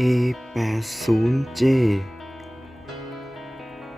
A80J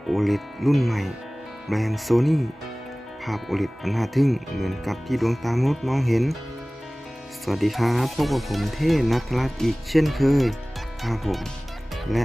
OLED รุ่นใหม่ แบรนด์ Sony ภาพ OLED อันน่าทึ่งเหมือนกับที่ดวงตามนุษย์มองเห็น สวัสดีครับพบกับผมเท่นัทรัตน์อีกเช่นเคยครับผม และ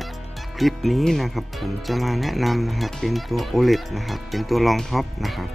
คลิปนี้นะครับผมจะมาแนะนำนะครับเป็นตัว OLED นะครับเป็นตัวรองท็อปนะครับ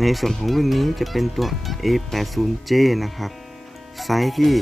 ในส่วนของรุ่นนี้จะเป็นตัว A80J นะครับไซส์ที่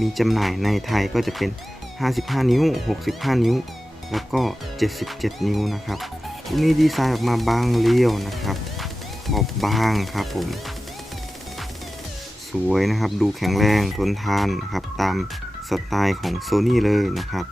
มีจำหน่ายในไทยก็จะเป็น 55 นิ้ว 65 นิ้ว แล้วก็ 77 นิ้วนะครับรุ่นนี้ดีไซน์ออกมาบางเรียวนะครับขอบบางครับผม สวยนะครับ ดูแข็งแรงทนทานนะครับ ตามสไตล์ของ Sony เลยนะครับ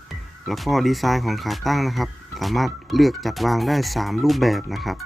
แล้วก็ดีไซน์ของขาตั้งนะครับ สามารถเลือกจัดวางได้ 3 รูปแบบนะครับ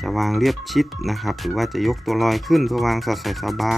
จะวางเรียบชิดนะครับ หรือว่าจะยกตัวลอยขึ้นเพื่อวางสอดใส่ซาบา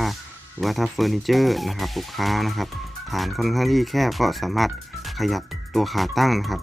รือว่าถ้าเฟอร์นิเจอร์นะครับลูกค้านะครับ ฐานค่อนข้างที่แคบก็สามารถขยับตัวขาตั้งนะครับ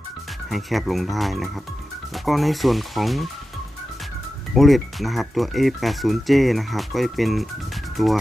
ให้แคบลงได้นะครับ แล้วก็ในส่วนของ OLED นะครับตัว A80J นะครับก็จะเป็นตัว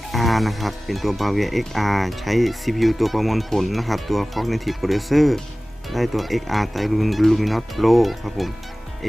XR นะครับ เป็นตัว Bavia XR ใช้ CPU ตัวประมวลผลนะครับ ตัว Cognitive Processor ได้ตัว XR ไตร Luminous Pro ครับผม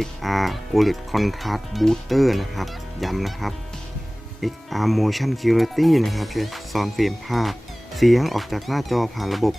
XR OLED Contrast Booster นะครับ ย้ำนะครับ XR Motion Clarity นะครับช่วยซ้อนเฟรมภาพ เสียงออกจากหน้าจอผ่านระบบ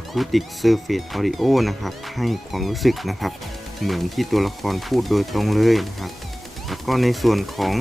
Acoustic Surface Audio นะครับ ให้ความรู้สึกนะครับ เหมือนที่ตัวละครพูดโดยตรงเลยนะครับ แล้วก็ในส่วนของ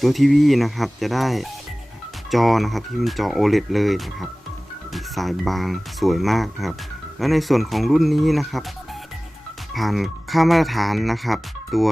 ตัวทีวีนะครับ จะได้จอนะครับที่เป็นจอ OLED เลยนะครับดีไซน์บางสวยมากนะครับ แล้วในส่วนของรุ่นนี้นะครับ ผ่านค่ามาตรฐานนะครับ ตัว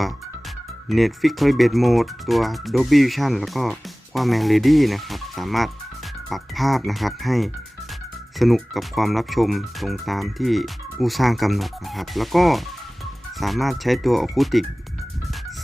Netflix Calibrate Mode ตัว Dolby Vision แล้วก็ความ Man Ready นะครับ สามารถปรับภาพนะครับให้สนุกกับความรับชมตรงตามที่ผู้สร้างกำหนดนะครับ แล้วก็สามารถใช้ตัว Acoustic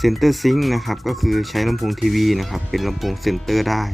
Center Sync นะครับ ก็คือใช้ลำโพงทีวีนะครับ เป็นลำโพงเซนเตอร์ได้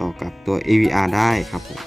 ต่อกับตัว AVR ได้ครับผม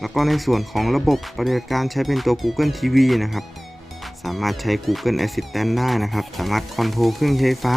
แล้วก็ในส่วนของระบบปฏิบัติการใช้เป็นตัว Google TV นะครับ สามารถใช้ Google Assistant ได้นะครับ สามารถคอนโทรลเครื่องใช้ไฟฟ้า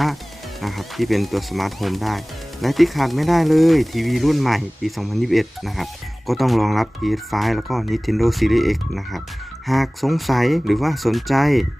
นะครับที่เป็นตัวสมาร์ทโฮมได้ และที่ขาดไม่ได้เลยทีวีรุ่นใหม่ปี 2021 นะครับ ก็ต้องรองรับ PS5 แล้วก็ Nintendo Series X นะครับ หากสงสัยหรือว่าสนใจ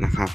นะครับ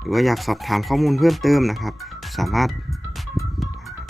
หรือว่าอยากสอบถามข้อมูลเพิ่มเติมนะครับ สามารถ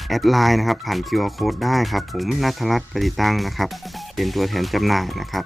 แอดไลน์นะครับ ผ่าน QR Code ได้ครับ ผมนัทรัตน์ปฏิตั้งนะครับ เป็นตัวแทนจำหน่ายนะครับ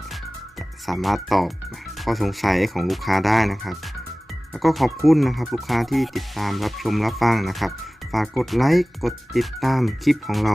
สามารถตอบข้อสงสัยของลูกค้าได้นะครับ แล้วก็ขอบคุณนะครับลูกค้าที่ติดตามรับชมรับฟังนะครับ ฝากกดไลค์ กดติดตามคลิปของเรา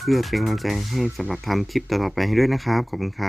เพื่อเป็นกำลังใจให้สำหรับทำคลิปต่อๆไปให้ด้วยนะครับ ขอบคุณครับ